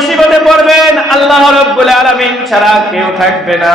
মুসিবতে পড়বেন, আল্লাহ রব্বুল আলামিন ছাড়া কেউ থাকবে না।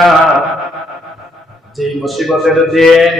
যে মুসিবতের দিন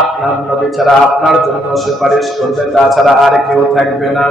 আপনার নবী ছাড়া আপনার জন্য সুপারিশ করবে তাছাড়া আর কেউ থাকবে না।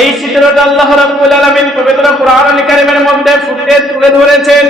এই চিত্রটা আল্লাহ রাব্বুল আলামিন পবিত্র কোরআনুল কারীমের মধ্যে ফুটে তুলে ধরেছেন।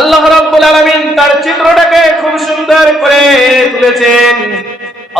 আল্লাহ রাব্বুল আলামিন তার চিত্রটাকে খুব সুন্দর করে তুলেছেন।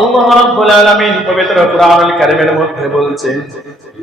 আল্লাহ রাব্বুল আলামিন পবিত্র কোরআনুল কারীমের মধ্যে বলছেন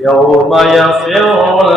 ইয়াউমা ইয়াফিরুল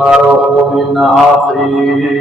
মারউ মিন আখিহি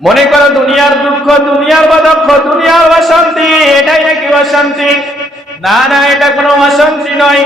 মনে করো দুনিয়ার দুঃখ, দুনিয়ার বাদক্ষ দুনিয়ার অশান্তি, এটাই নাকি অশান্তি? না না, এটা কোনো অশান্তি নয়।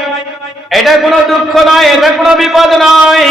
এটা কোনো দুঃখ নয়, এটা কোনো বিপদ নয়।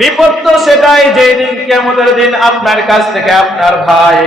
বিপদ তো সেটাই যে দিন কিয়ামতের দিন আপনার কাছ থেকে, আপনার ভাই।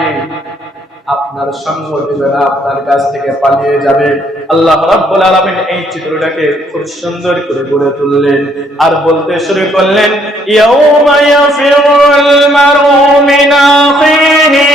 আপনার সঙ্গ দিবে না, আপনার কাছ থেকে পালিয়ে যাবে। আল্লাহ রাব্বুল আলামিন এই চিত্রটাকে খুব সুন্দর করে গড়ে তুললেন আর বলতে শুরু করলেন, ইয়াউমা ইয়াফিরুল মারউ মিন আখিহি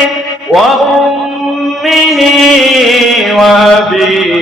ওয়া উম্মিহি ওয়া আবিহি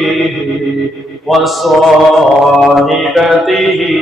ওয়া সাহিবাতিহি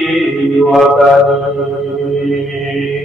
ওয়া বানিহি।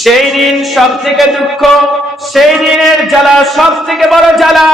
সেই দিন সব থেকে দুঃখ, সেই দিনের জ্বালা সব থেকে বড় জ্বালা,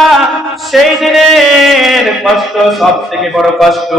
সেই দিনের কষ্ট সব থেকে বড় কষ্ট।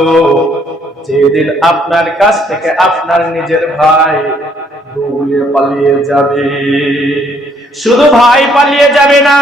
যেদিন আপনার কাছ থেকে আপনার নিজের ভাই শুধু ভাই পালিয়ে যাবে না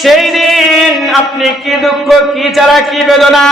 সেই দিন আপনি কি দুঃখ, কি যারা কি বেদনা,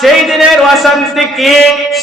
সেই দিনের অশান্তি কি,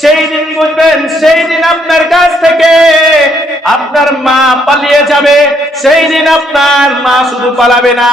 সেই দিন বুঝবেন, সেই দিন আপনার থেকে আপনার মা পালিয়ে যাবে, সেই দিন আপনার মা শুধু পালাবে না,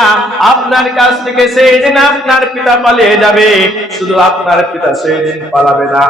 আপনার কাছ থেকে সেই দিন আপনার পিতা পালিয়ে যাবে, শুধু আপনার পিতা সেই দিন পালাবে না।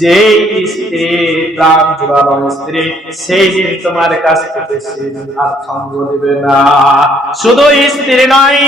যেই স্ত্রী প্রাণ জুড়ানো স্ত্রী, সেই না। শুধু স্ত্রী নয়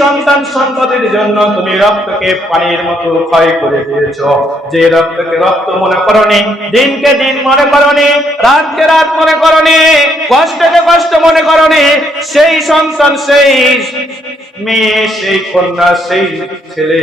সন্তান সন্ততির জন্য তুমি রক্তকে পানির মতো ক্ষয় করে দিয়েছ। যে রক্তকে রক্ত মনে করনি, দিনকে দিন মনে করনি, রাতকে রাত মনে করনি, কষ্টকে কষ্ট মনে করনি, সেই সন্তান, সেই মেয়ে, সেই কন্যা, সেই ছেলে,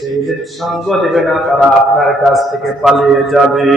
সেই সঙ্গ দেবে না, তারা আপনার কাছ থেকে পালিয়ে যাবে।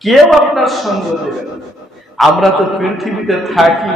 কেউ আপনার সঙ্গ দেবে না। আমরা তো পৃথিবীতে থাকি।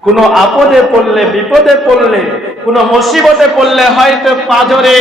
কোনো আপদে পড়লে, বিপদে পড়লে কোনো মুসিবতে পড়লে হয়তো পাজরে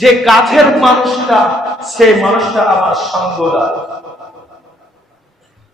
যে কাছের মানুষটা, সেই মানুষটা আমার সঙ্গ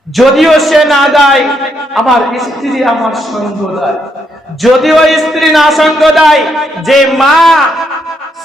যদিও সে না দেয় আমার স্ত্রী আমার সঙ্গ দেয়। যদিও স্ত্রী না সঙ্গ দেয়, যে মা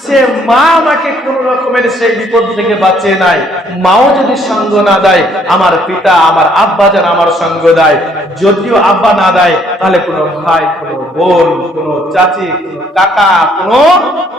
সে মা আমাকে কোন রকমের সেই বিপদ থেকে বাঁচিয়ে নাই। মাও যদি সঙ্গ না দেয়, আমার পিতা, আমার আব্বা যেন আমার সঙ্গ দেয়। যদিও আব্বা না দেয়, তাহলে কোনো ভাই, কোনো বোন, কোনো চাচি, কোনো কাকা, কোনো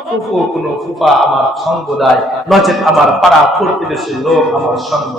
ফুফু, কোনো ফুফা আমার সঙ্গ দেয়। নচেত আমার পাড়া প্রতিবেশীর লোক আমার সঙ্গ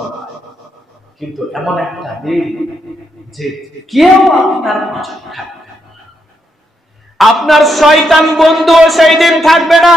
কিন্তু এমন একটা দিন যে কেউ আপনার পাশে থাকবে না। আপনার শয়তান বন্ধু সেই দিন থাকবে না।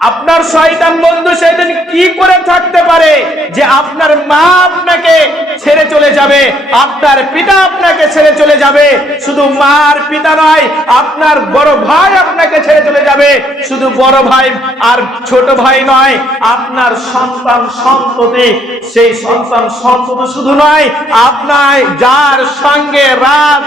আপনার শয়তান বন্ধু সেদিন কি করে থাকতে পারে যে আপনার মা আপনাকে ছেড়ে চলে যাবে। আপনার পিতা আপনাকে ছেড়ে চলে যাবে। শুধু মার পিতা নয়, আপনার বড় ভাই আপনাকে ছেড়ে চলে যাবে। শুধু বড় ভাই আর ছোট ভাই নয়, আপনার সন্তান সন্ততি সেই সন্তান সন্ততি শুধু নয়, আপনার যার সঙ্গে রাত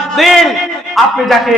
দিন আপনি যাকে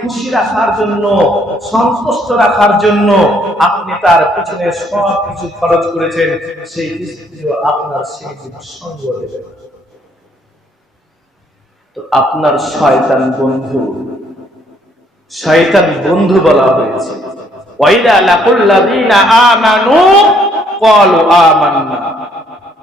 খুশি রাখার জন্য, সন্তুষ্ট রাখার জন্য আপনি তার পিছনে সব কিছু খরচ করেছেন, সেই স্ত্রীও আপনার সেই সঙ্গ দেবে তো আপনার শয়তান বন্ধু। শয়তান বন্ধু বলা হয়েছে। ওয়াইদা আমানু ক্বালু আমান্না।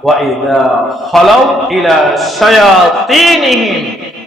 ওয়াইদা খালাউ ইলা শায়াতিনহিম।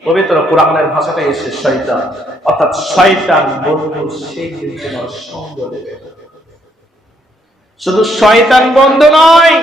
পবিত্র কোরআনের ভাষাটা এসে শয়তান। অর্থাৎ শয়তান বন্ধু সেই দিন তোমার সঙ্গ দেবে। শুধু শয়তান বন্ধু নয়,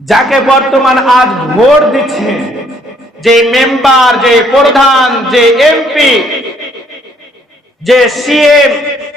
যাকে বর্তমান আজ ভোট দিচ্ছে যে মেম্বার, যে প্রধান, যে এমপি, যে সিএম,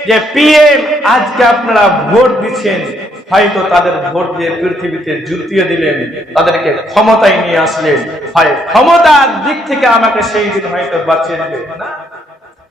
যে পিএম, আজকে আপনারা ভোট দিচ্ছেন। হয়তো তাদের ভোট দিয়ে পৃথিবীতে জুতিয়ে দিলেন, তাদেরকে ক্ষমতায় নিয়ে আসলেন। হয় ক্ষমতার দিক থেকে আমাকে সেই দিন হয়তো বাঁচিয়ে দিবে না?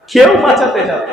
কেউ বাঁচাতে যাবে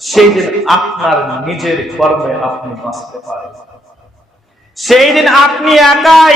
সেই দিন আপনার নিজের কর্মে আপনি বাঁচতে পারেন সেই দিন আপনি একাই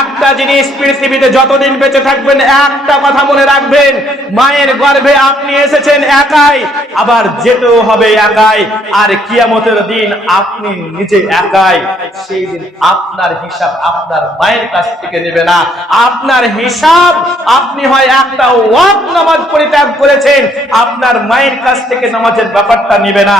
একটা জিনিস পৃথিবীতে যতদিন বেঁচে থাকবেন, একটা কথা মনে রাখবেন, মায়ের গর্ভে আপনি এসেছেন একাই। আবার যেতেও হবে একাই। আর কিয়ামতের দিন আপনি নিজে একাই। সেই দিন আপনার হিসাব আপনার মায়ের কাছ থেকে নেবে না। আপনার হিসাব আপনি হয় একটা ওয়াক নামাজ পরিত্যাগ করেছেন। আপনার মায়ের কাছ থেকে নামাজের ব্যাপারটা নেবে না।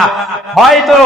হয়তো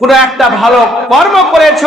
কোনো একটা ভালো কর্ম করেছ,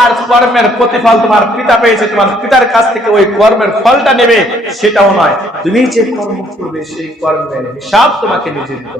আর কর্মের প্রতিফল তোমার পিতা পেয়েছে, তোমার পিতার কাছ থেকে ওই কর্মের ফলটা নেবে, সেটাও নয়। তুমি যে কর্ম করবে, সেই কর্মের হিসাব তোমাকে নিজে দিতে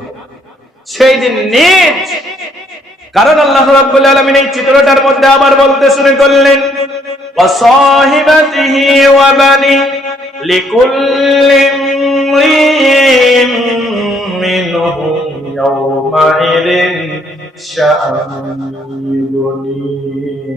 সেই দিন নিজ কারণ আল্লাহ রাব্বুল আলামিন এই চিত্রটার মধ্যে আবার বলতে শুরু করলেন وصاحبته وبني لكل امرئ منهم يومئذ شأن يغنيه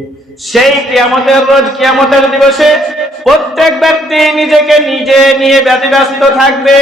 সেই কিয়ামতের রোজ কিয়ামতের দিবসে প্রত্যেক ব্যক্তি নিজেকে নিজে নিয়ে ব্যতিব্যস্ত থাকবে